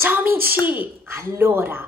Ciao amici! Allora,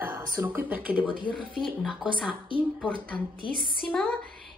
uh, sono qui perché devo dirvi una cosa importantissima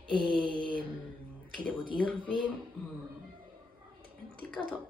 e che devo dirvi... Mm, dimenticato...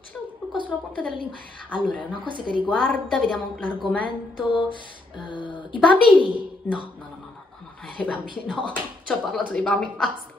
Ce l'ho qua sulla punta della lingua. Allora, è una cosa che riguarda, vediamo l'argomento... Uh, I bambini! No, no, no, no, no, no, non è i bambini, no. Ci ho parlato dei bambini, basta.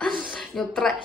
Ne ho tre.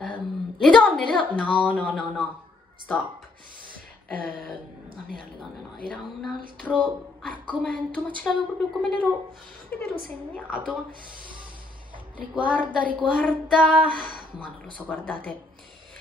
Um, le donne, le donne... No, no, no, no. Stop. Um, non erano le donne, no, era un altro argomento, ma ce l'avevo proprio come l'ero, segnato. Riguarda, riguarda, ma non lo so, guardate,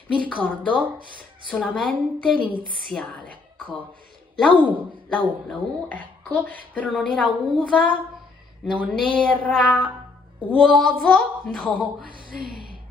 mi ricordo solamente l'iniziale, ecco, la U, la U, la U, ecco, però non era uva, non era uovo, no,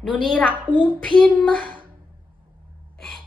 non era upim,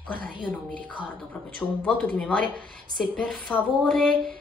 Guardate, io non mi ricordo proprio, ho un voto di memoria. Se per favore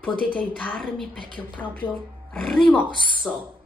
potete aiutarmi perché ho proprio rimosso